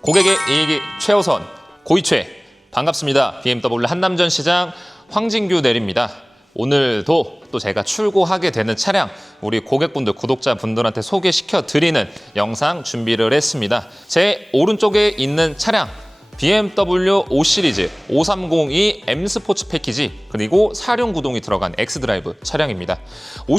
고객의 이익이 최우선 고이최 반갑습니다. BMW 한남전 시장 황진규 대리입니다. 오늘도 또 제가 출고하게 되는 차량 우리 고객분들 구독자분들한테 소개시켜 드리는 영상 준비를 했습니다. 제 오른쪽에 있는 차량 BMW 5 시리즈 530이 M 스포츠 패키지 그리고 사륜 구동이 들어간 X 드라이브 차량입니다. 5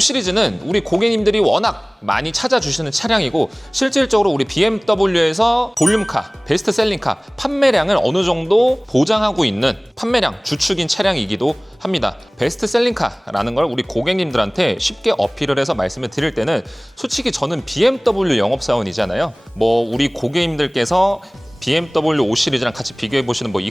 시리즈는 우리 고객님들이 워낙 많이 찾아주시는 차량이고 실질적으로 우리 BMW에서 볼륨카, 베스트셀링카 판매량을 어느 정도 보장하고 있는 판매량 주축인 차량이기도 합니다. 베스트셀링카라는 걸 우리 고객님들한테 쉽게 어필을 해서 말씀을 드릴 때는 솔직히 저는 BMW 영업사원이잖아요. 뭐 우리 고객님들께서 BMW 5 시리즈랑 같이 비교해 보시는 뭐 E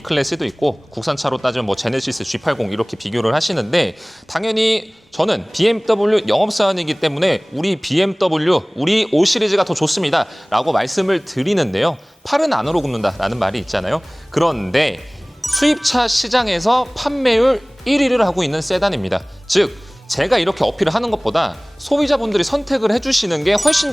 클래스도 있고 국산차로 따지면 뭐 제네시스 G80 이렇게 비교를 하시는데 당연히 저는 BMW 영업사원이기 때문에 우리 BMW 우리 5 시리즈가 더 좋습니다라고 말씀을 드리는데요. 팔은 안으로 굽는다라는 말이 있잖아요. 그런데 수입차 시장에서 판매율 1위를 하고 있는 세단입니다. 즉 제가 이렇게 어필을 하는 것보다 소비자분들이 선택을 해주시는 게 훨씬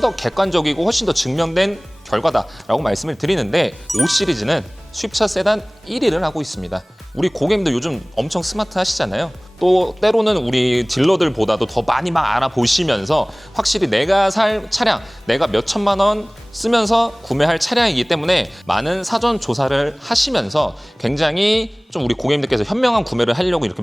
더 객관적이고 훨씬 더 증명된 결과다라고 말씀을 드리는데 5 시리즈는 수입차 세단 1위를 하고 있습니다. 우리 고객님들 요즘 엄청 스마트 하시잖아요. 또 때로는 우리 딜러들보다도 더 많이 막 알아보시면서 확실히 내가 살 차량, 내가 몇 천만 원 쓰면서 구매할 차량이기 때문에 많은 사전 조사를 하시면서 굉장히 좀 우리 고객님들께서 현명한 구매를 하려고 이렇게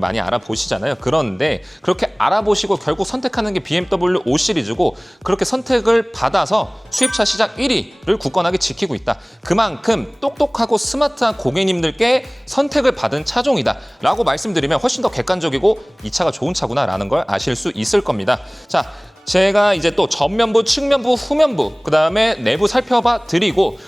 많이 알아보시잖아요. 그런데 그렇게 알아보시고 결국 선택하는 게 BMW 5 시리즈고 그렇게 선택을 받아서 수입차 시장 1위를 굳건하게 지키고 있다. 그만큼 똑똑하고 스마트한 고객님들께 선택을 받은 차종이다. 라고 말씀드리면 훨씬 더 객관적이고 이 차가 좋은 차구나라는 걸 아실 수 있을 겁니다. 자, 제가 이제 또 전면부, 측면부, 후면부, 그 다음에 내부 살펴봐 드리고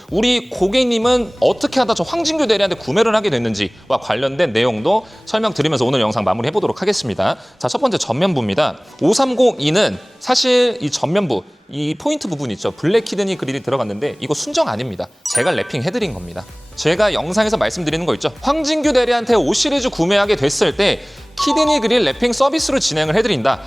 우리 고객님은 어떻게 하다 저 황진규 대리한테 구매를 하게 됐는지와 관련된 내용도 설명드리면서 오늘 영상 마무리해 보도록 하겠습니다. 자, 첫 번째 전면부입니다. 5302는 사실 이 전면부 이 포인트 부분 있죠. 블랙 키드니 그릴이 들어갔는데 이거 순정 아닙니다. 제가 랩핑 해드린 겁니다. 제가 영상에서 말씀드리는 거 있죠. 황진규 대리한테 5 시리즈 구매하게 됐을 때 키드니 그릴 랩핑 서비스로 진행을 해드린다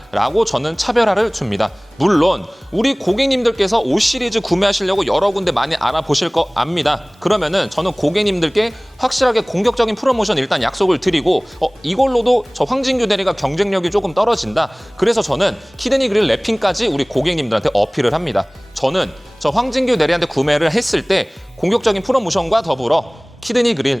라고 저는 차별화를 줍니다. 물론 우리 고객님들께서 5 시리즈 구매하시려고 여러 군데 많이 알아보실 거 압니다. 그러면은 저는 고객님들께 확실하게 공격적인 프로모션 일단 약속을 드리고 어, 이걸로도 저 황진규 대리가 경쟁력이 조금 떨어진다. 그래서 저는 키드니 그릴 랩핑까지 우리 고객님들한테 어필을 합니다. 저는 저 황진규 대리한테 구매를 했을 때 공격적인 프로모션과 더불어 키드니 그릴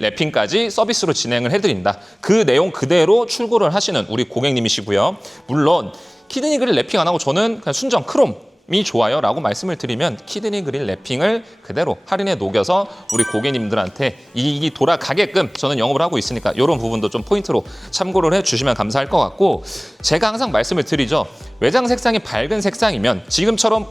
랩핑까지 서비스로 진행을 해드린다. 그 내용 그대로 출고를 하시는 우리 고객님이시고요. 물론 키드니 그릴 랩핑 안 하고 저는 그냥 순정 크롬 이 좋아요 라고 말씀을 드리면 키드니 그릴 랩핑을 그대로 할인에 녹여서 우리 고객님들한테 이익이 돌아가게끔 저는 영업을 하고 있으니까 이런 부분도 좀 포인트로 참고를 해주시면 감사할 것 같고 제가 항상 말씀을 드리죠 외장 색상이 밝은 색상이면 지금처럼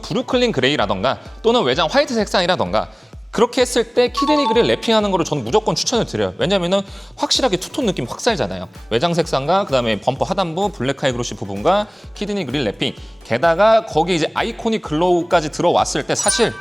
브루클린 그레이라던가 또는 외장 화이트 색상이라던가 그렇게 했을 때 키드니 그릴 랩핑하는 거를 저는 무조건 추천을 드려요. 왜냐면은 확실하게 투톤 느낌 확 살잖아요. 외장 색상과 그다음에 범퍼 하단부 블랙 하이그로시 부분과 키드니 그릴 랩핑. 게다가 거기 이제 아이코닉 글로우까지 들어왔을 때 사실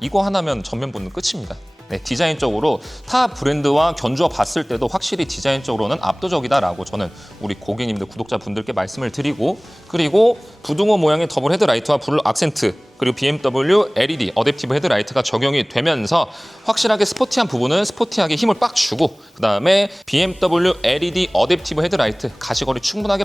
이거 하나면 전면부는 끝입니다. 네, 디자인적으로 타 브랜드와 견주어 봤을 때도 확실히 디자인적으로는 압도적이다라고 저는 우리 고객님들 구독자분들께 말씀을 드리고 그리고 부등호 모양의 더블 헤드라이트와 블루 악센트 그리고 BMW LED 어댑티브 헤드라이트가 적용이 되면서 확실하게 스포티한 부분은 스포티하게 힘을 빡 주고 그 다음에 BMW LED 어댑티브 헤드라이트 가시거리 충분하게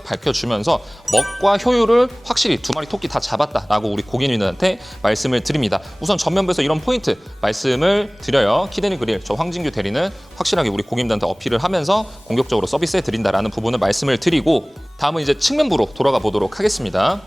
밝혀주면서 먹과 효율을 확실히 두 마리 토끼 다 잡았다라고 우리 고객님들한테 말씀을 드립니다. 우선 전면부에서 이런 포인트 말씀을 드려요. 키드니 그릴 저 황진규 대리는 확실하게 우리 고객님들한테 어필을 하면서 공격적으로 서비스해 드린다라는 부분을 말씀을 드리고 다음은 이제 측면부로 돌아가 보도록 하겠습니다.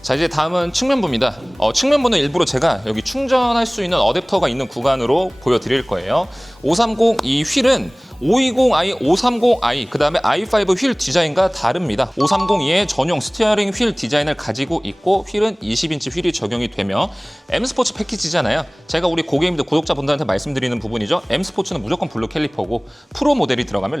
자 이제 다음은 측면부입니다. 어, 측면부는 일부러 제가 여기 충전할 수 있는 어댑터가 있는 구간으로 보여드릴 거예요. 530 이 휠은 520i, 530i, 그 다음에 i5 휠 디자인과 다릅니다. 530이의 전용 스티어링 휠 디자인을 가지고 있고 휠은 20인치 휠이 적용이 되며 M 스포츠 패키지잖아요. 제가 우리 고객님들 구독자분들한테 말씀드리는 부분이죠. M 스포츠는 무조건 블루 캘리퍼고 프로 모델이 들어가면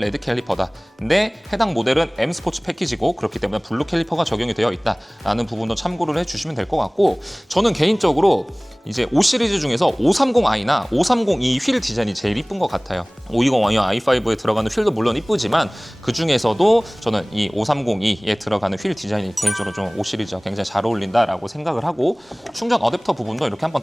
레드 캘리퍼다. 근데 해당 모델은 M 스포츠 패키지고 그렇기 때문에 블루 캘리퍼가 적용이 되어 있다라는 부분도 참고를 해주시면 될 것 같고 저는 개인적으로 이제 5 시리즈 중에서 530i나 530e 휠 디자인이 제일 이쁜 것 같아요. 520i, i5 i5에 들어가는 휠도 물론 이쁘지만 그 중에서도 저는 이 5302에 들어가는 휠 디자인이 개인적으로 좀 5 시리즈와 굉장히 잘 어울린다라고 생각을 하고 충전 어댑터 부분도 이렇게 한번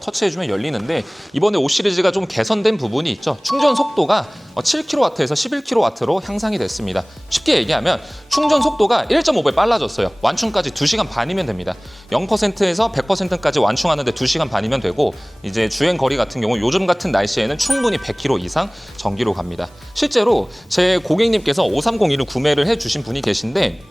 터치해주면 열리는데 이번에 5 시리즈가 좀 개선된 부분이 있죠. 충전 속도가 7kW에서 11kW로 향상이 됐습니다. 쉽게 얘기하면 충전 속도가 1.5배 빨라졌어요. 완충까지 2시간 반이면 됩니다. 0%에서 100%까지 완충하는데 2시간 반이면 되고 이제 주행 거리 같은 경우 요즘 같은 날씨에는 충분히 100km 이상 전기로 갑니다. 실제 로 제 고객님께서 5302를 구매를 해 주신 분이 계신데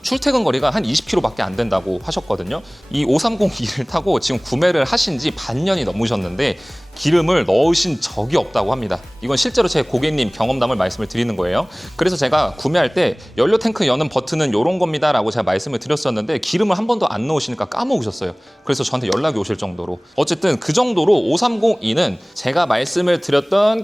출퇴근 거리가 한 20km밖에 안 된다고 하셨거든요. 이 5302를 타고 지금 구매를 하신 지 반년이 넘으셨는데 기름을 넣으신 적이 없다고 합니다. 이건 실제로 제 고객님 경험담을 말씀을 드리는 거예요. 그래서 제가 구매할 때 연료 탱크 여는 버튼은 이런 겁니다 라고 제가 말씀을 드렸었는데 기름을 한 번도 안 넣으시니까 까먹으셨어요. 그래서 저한테 연락이 오실 정도로 어쨌든 그 정도로 5302는 제가 말씀을 드렸던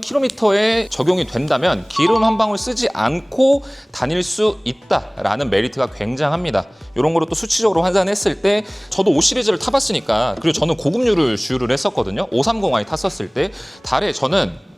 킬로미터에 적용이 된다면 기름 한 방울 쓰지 않고 다닐 수 있다라는 메리트가 굉장합니다. 이런 거를 또 수치적으로 환산했을 때 저도 5 시리즈를 타봤으니까 그리고 저는 고급류를 주유를 했었거든요. 530i 탔었을 때 달에 저는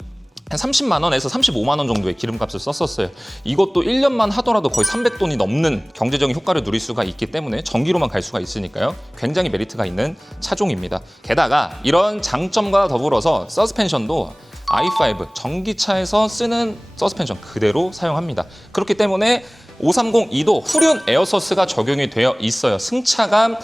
한 30만 원에서 35만 원 정도의 기름값을 썼었어요. 이것도 1년만 하더라도 거의 300돈이 넘는 경제적인 효과를 누릴 수가 있기 때문에 전기로만 갈 수가 있으니까요. 굉장히 메리트가 있는 차종입니다. 게다가 이런 장점과 더불어서 서스펜션도 i5 전기차에서 쓰는 서스펜션 그대로 사용합니다. 그렇기 때문에 530e도 후륜 에어서스가 적용이 되어 있어요. 승차감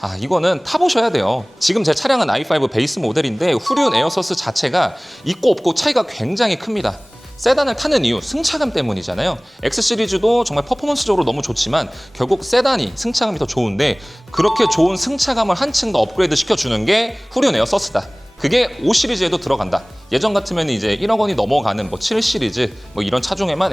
아 이거는 타보셔야 돼요. 지금 제 차량은 i5 베이스 모델인데 후륜 에어서스 자체가 있고 없고 차이가 굉장히 큽니다. 세단을 타는 이유 승차감 때문이잖아요. X 시리즈도 정말 퍼포먼스적으로 너무 좋지만 결국 세단이 승차감이 더 좋은데 그렇게 좋은 승차감을 한층 더 업그레이드 시켜주는 게 후륜 에어서스다. 그게 5 시리즈에도 들어간다. 예전 같으면 이제 1억 원이 넘어가는 뭐 7 시리즈 뭐 이런 차종에만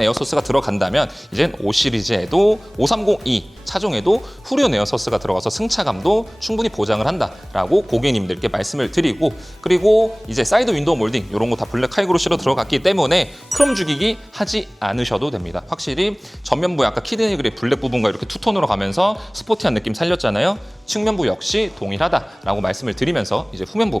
에어소스가 들어간다면 이젠 5 시리즈에도 5302 차종에도 후륜 에어소스가 들어가서 승차감도 충분히 보장을 한다라고 고객님들께 말씀을 드리고 그리고 이제 사이드 윈도우 몰딩 이런 거 다 블랙 하이그로시로 들어갔기 때문에 크롬 죽이기 하지 않으셔도 됩니다. 확실히 전면부 약간 키드니 그립 블랙 부분과 이렇게 투톤으로 가면서 스포티한 느낌 살렸잖아요. 측면부 역시 동일하다라고 말씀을 드리면서 이제 후면부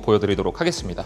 보여드리도록 하겠습니다.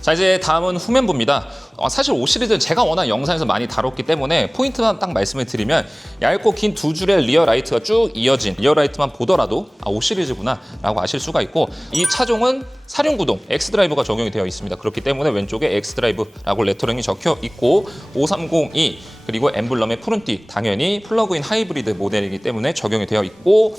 자 이제 다음은 후면부입니다. 어, 사실 5 시리즈는 제가 워낙 영상에서 많이 다뤘기 때문에 포인트만 딱 말씀을 드리면 얇고 긴 두 줄의 리어 라이트가 쭉 이어진 리어 라이트만 보더라도 아, 5 시리즈구나 라고 아실 수가 있고 이 차종은 사륜구동 X 드라이브가 적용이 되어 있습니다. 그렇기 때문에 왼쪽에 X 드라이브라고 레터링이 적혀 있고 5302 그리고 엠블럼의 푸른띠 당연히 플러그인 하이브리드 모델이기 때문에 적용이 되어 있고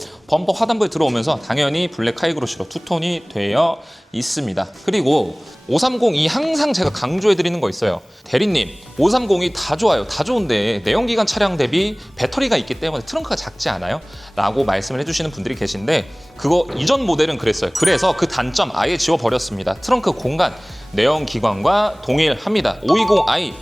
범퍼 하단부에 들어오면서 당연히 블랙 하이그로시로 투톤이 되어 있습니다. 그리고 530이 항상 제가 강조해 드리는 거 있어요. 대리님, 530이 다 좋아요. 다 좋은데 내연기관 차량 대비 배터리가 있기 때문에 트렁크가 작지 않아요? 라고 말씀을 해주시는 분들이 계신데 그거 이전 모델은 그랬어요. 그래서 그 단점 아예 지워버렸습니다. 트렁크 공간, 내연기관과 동일합니다. 520i,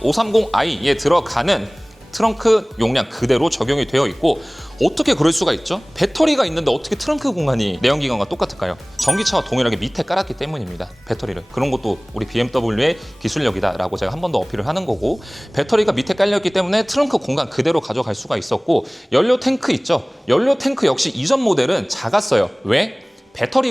530i에 들어가는 트렁크 용량 그대로 적용이 되어 있고 어떻게 그럴 수가 있죠? 배터리가 있는데 어떻게 트렁크 공간이 내연기관과 똑같을까요? 전기차와 동일하게 밑에 깔았기 때문입니다. 배터리를. 그런 것도 우리 BMW의 기술력이다라고 제가 한 번 더 어필을 하는 거고 배터리가 밑에 깔렸기 때문에 트렁크 공간 그대로 가져갈 수가 있었고 연료 탱크 있죠? 연료 탱크 역시 이전 모델은 작았어요. 왜? 배터리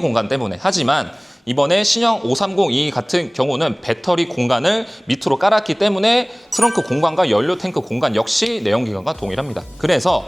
공간 때문에. 하지만 이번에 신형 5302 같은 경우는 배터리 공간을 밑으로 깔았기 때문에 트렁크 공간과 연료 탱크 공간 역시 내연기관과 동일합니다. 그래서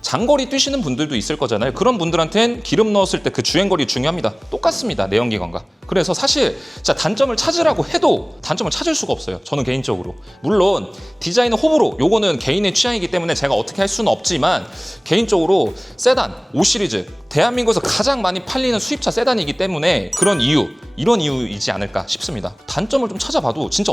장거리 뛰시는 분들도 있을 거잖아요. 그런 분들한테는 기름 넣었을 때 그 주행거리 중요합니다. 똑같습니다. 내연기관과. 그래서 사실 자 단점을 찾으라고 해도 단점을 찾을 수가 없어요. 저는 개인적으로. 물론 디자인은 호불호, 요거는 개인의 취향이기 때문에 제가 어떻게 할 수는 없지만 개인적으로 세단 5 시리즈 대한민국에서 가장 많이 팔리는 수입차 세단이기 때문에 그런 이유 이런 이유이지 않을까 싶습니다. 단점을 좀 찾아봐도 진짜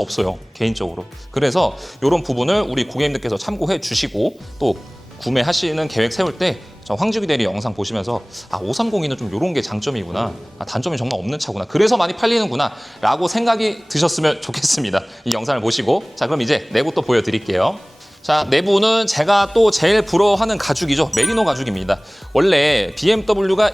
없어요. 개인적으로. 그래서 이런 부분을 우리 고객님들께서 참고해 주시고 또 구매하시는 계획 세울 때저 황지기 대리 영상 보시면서 아 530이는 좀 이런 게 장점이구나. 아, 단점이 정말 없는 차구나. 그래서 많이 팔리는구나 라고 생각이 드셨으면 좋겠습니다. 이 영상을 보시고. 자 그럼 이제 내부 또 보여드릴게요 자 내부는 제가 또 제일 부러워하는 가죽이죠 메리노 가죽입니다 원래 BMW가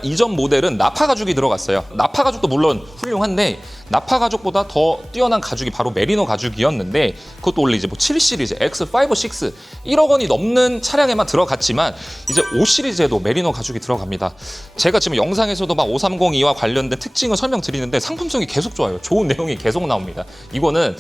이전 모델은 나파 가죽이 들어갔어요 나파 가죽도 물론 훌륭한데 나파 가죽보다 더 뛰어난 가죽이 바로 메리노 가죽이었는데 그것도 원래 이제 뭐 7 시리즈, X5, 6 1억 원이 넘는 차량에만 들어갔지만 이제 5 시리즈에도 메리노 가죽이 들어갑니다. 제가 지금 영상에서도 막 5302와 관련된 특징을 설명드리는데 상품성이 계속 좋아요. 좋은 내용이 계속 나옵니다. 이거는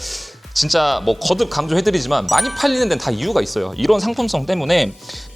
진짜 뭐 거듭 강조해드리지만 많이 팔리는 데는 다 이유가 있어요. 이런 상품성 때문에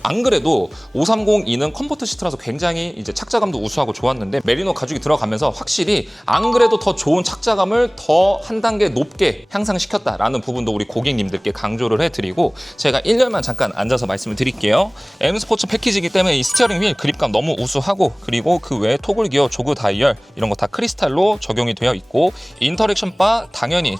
안 그래도 530E는 컴포트 시트라서 굉장히 이제 착자감도 우수하고 좋았는데 메리노 가죽이 들어가면서 확실히 안 그래도 더 좋은 착자감을 더 한 단계 높게 향상시켰다라는 부분도 우리 고객님들께 강조를 해드리고 제가 1년만 잠깐 앉아서 말씀을 드릴게요. M 스포츠 패키지이기 때문에 이 스티어링 휠 그립감 너무 우수하고 그리고 그 외에 토글 기어, 조그 다이얼 이런 거 다 크리스탈로 적용이 되어 있고 인터랙션 바 당연히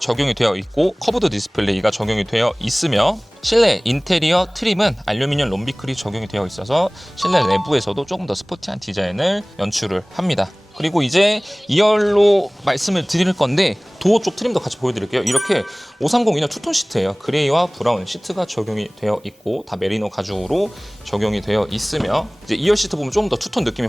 적용이 되어 있고 커브드 디스플레이가 적용이 되어 있으며 실내 인테리어 트림은 알루미늄 롬비클이 적용이 되어 있어서 실내 내부에서도 조금 더 스포티한 디자인을 연출을 합니다. 그리고 이제 2열로 말씀을 드릴 건데 도어 쪽 트림도 같이 보여드릴게요. 이렇게 530이는 투톤 시트예요. 그레이와 브라운 시트가 적용이 되어 있고 다 메리노 가죽으로 적용이 되어 있으며 이제 2열 시트 보면 좀더 투톤 느낌이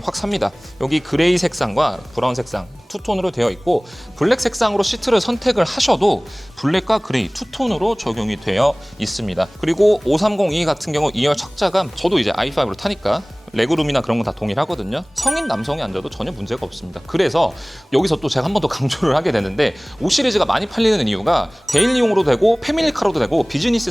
확 삽니다. 여기 그레이 색상과 브라운 색상 투톤으로 되어 있고 블랙 색상으로 시트를 선택을 하셔도 블랙과 그레이 투톤으로 적용이 되어 있습니다. 그리고 530E 같은 경우 2열 착자감 저도 이제 i5로 타니까 레그룸이나 그런 건 다 동일하거든요. 성인 남성이 앉아도 전혀 문제가 없습니다. 그래서 여기서 또 제가 한 번 더 강조를 하게 되는데 5 시리즈가 많이 팔리는 이유가 데일리용으로 되고 패밀리카로도 되고 비즈니스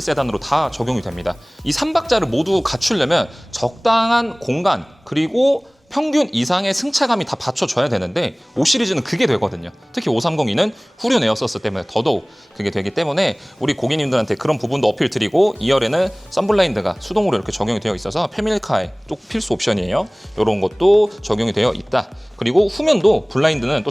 세단으로 다 적용이 됩니다. 이 3박자를 모두 갖추려면 적당한 공간 그리고 평균 이상의 승차감이 다 받쳐줘야 되는데 5 시리즈는 그게 되거든요. 특히 530E는 후륜 에어서스 때문에 더더욱 그게 되기 때문에 우리 고객님들한테 그런 부분도 어필 드리고 2열에는 썬블라인드가 수동으로 이렇게 적용이 되어 있어서 패밀리카에 또 필수 옵션이에요. 이런 것도 적용이 되어 있다. 그리고 후면도 블라인드는 또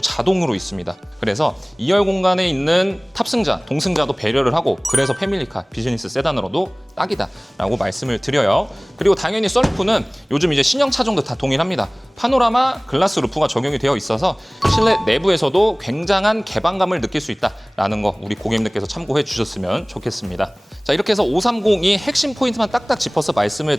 자동으로 있습니다. 그래서 2열 공간에 있는 탑승자, 동승자도 배려를 하고 그래서 패밀리카, 비즈니스 세단으로도 딱이다라고 말씀을 드려요. 그리고 당연히 썰루프는 요즘 이제 신형 차종도 다 동일합니다. 파노라마 글라스 루프가 적용이 되어 있어서 실내 내부에서도 굉장한 개방감을 느낄 수 있다라는 거 우리 고객님들께서 참고해 주셨으면 좋겠습니다. 자 이렇게 해서 530이 핵심 포인트만 딱딱 짚어서 말씀을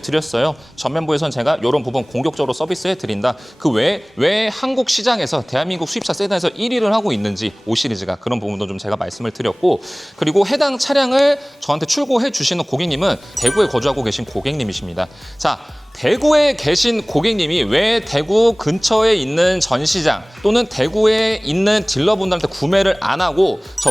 드렸어요. 전면부에선 제가 이런 부분 공격적으로 서비스해 드린다. 그 외에 왜 한국 시장에서 대한민국 수입차 세단에서 1위를 하고 있는지 5 시리즈가 그런 부분도 좀 제가 말씀을 드렸고 그리고 해당 차량을 저한테 출고해 주시는 고객님은 대구에 거주하고 계신 고객님이십니다. 자 대구에 계신 고객님이 왜 대구 근처에 있는 전시장 또는 대구에 있는 딜러분들한테 구매를 안 하고 저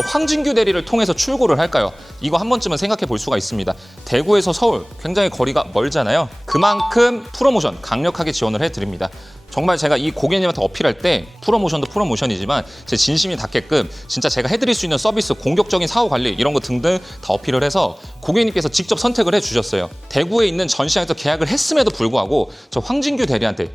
황진규 대리를 통해서 출고를 할까요? 이거 한 번쯤은 생각해 볼 수가 있습니다. 대구에서 서울 굉장히 거리가 멀잖아요. 그만큼 프로모션 강력하게 지원을 해 드립니다. 정말 제가 이 고객님한테 어필할 때 프로모션도 프로모션이지만 제 진심이 닿게끔 진짜 제가 해드릴 수 있는 서비스, 공격적인 사후 관리 이런 거 등등 다 어필을 해서 고객님께서 직접 선택을 해 주셨어요. 대구에 있는 전시장에서 계약을 했음에도 불구하고 저 황진규 대리한테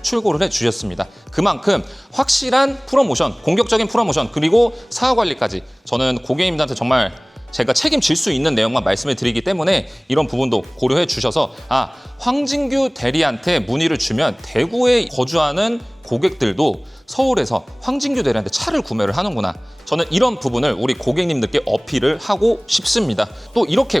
출고를 해 주셨습니다. 그만큼 확실한 프로모션, 공격적인 프로모션 그리고 사후 관리까지 저는 고객님들한테 정말 제가 책임질 수 있는 내용만 말씀을 드리기 때문에 이런 부분도 고려해 주셔서 아 황진규 대리한테 문의를 주면 대구에 거주하는 고객들도 서울에서 황진규 대리한테 차를 구매를 하는구나. 저는 이런 부분을 우리 고객님들께 어필을 하고 싶습니다. 또 이렇게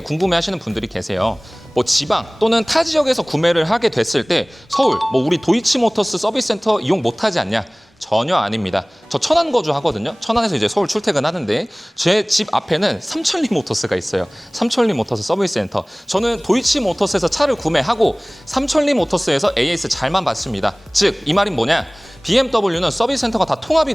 궁금해 하시는 분들이 계세요. 뭐 지방 또는 타 지역에서 구매를 하게 됐을 때 서울, 뭐 우리 도이치모터스 서비스 센터 이용 못 하지 않냐? 전혀 아닙니다. 저 천안 거주 하거든요. 천안에서 이제 서울 출퇴근하는데 제 집 앞에는 삼천리 모터스가 있어요. 삼천리 모터스 서비스 센터. 저는 도이치 모터스에서 차를 구매하고 삼천리 모터스에서 AS 잘만 받습니다. 즉 이 말인 뭐냐? BMW는 서비스 센터가 다 통합이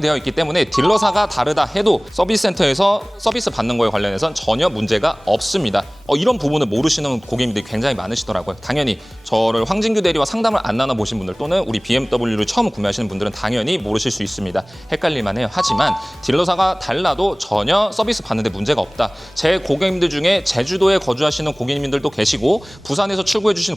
되어 있기 때문에 딜러사가 다르다 해도 서비스 센터에서 서비스 받는 거에 관련해서는 전혀 문제가 없습니다. 어, 이런 부분을 모르시는 고객님들이 굉장히 많으시더라고요. 당연히 저를 황진규 대리와 상담을 안 나눠보신 분들 또는 우리 BMW를 처음 구매하시는 분들은 당연히 모르실 수 있습니다. 헷갈릴만 해요. 하지만 딜러사가 달라도 전혀 서비스 받는데 문제가 없다. 제 고객님들 중에 제주도에 거주하시는 고객님들도 계시고 부산에서 출고해 주신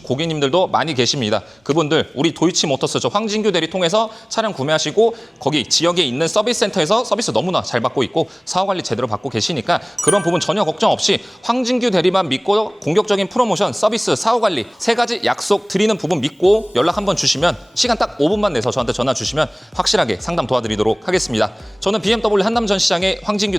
고객님들도 많이 계십니다. 그분들 우리 도이치 모터스 저 황진규 대리 통해서 차량 구매하시고 거기 지역에 있는 서비스 센터에서 서비스 너무나 잘 받고 있고 사후 관리 제대로 받고 계시니까 그런 부분 전혀 걱정 없이 황진규 대리만 믿고 공격적인 프로모션, 서비스, 사후 관리 세 가지 약속 드리는 부분 믿고 연락 한번 주시면 시간 딱 5분만 내서 저한테 전화 주시면 확실하게 상담 도와드리도록 하겠습니다. 저는 BMW 한남 전시장의 황진규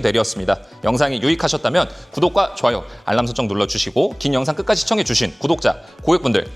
대리였습니다. 영상이 유익하셨다면 구독과 좋아요, 알람 설정 눌러주시고 긴 영상 끝까지 시청해 주신 구독자, 고객분들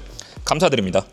감사드립니다.